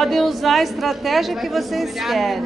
podem usar a estratégia que vocês querem.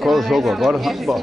Qual o jogo agora? Handball.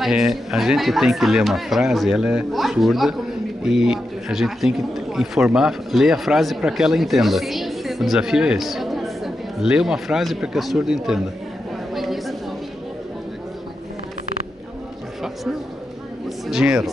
É, a gente tem que ler uma frase, ela é surda e a gente tem que informar, ler a frase para que ela entenda. O desafio é esse. Ler uma frase para que a surda entenda. É fácil? Dinheiro.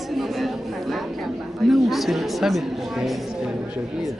Não, você sabe. Eu já via,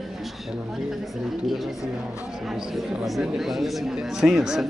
ela lê a leitura labial. Se você falar bem devagar, ela entende. Sim, eu sei.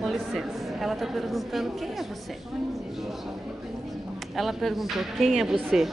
Com licença. Ela está perguntando quem é você. Ela perguntou quem é você.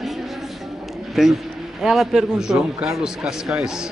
Tem, Ela perguntou. João Carlos Cascais.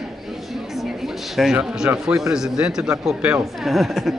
tem, Já, já foi presidente da Copel.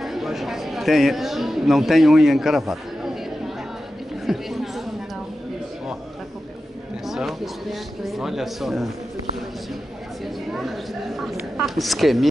tem. Não tem unha encravada. Ó, atenção. Olha só. Esqueminha.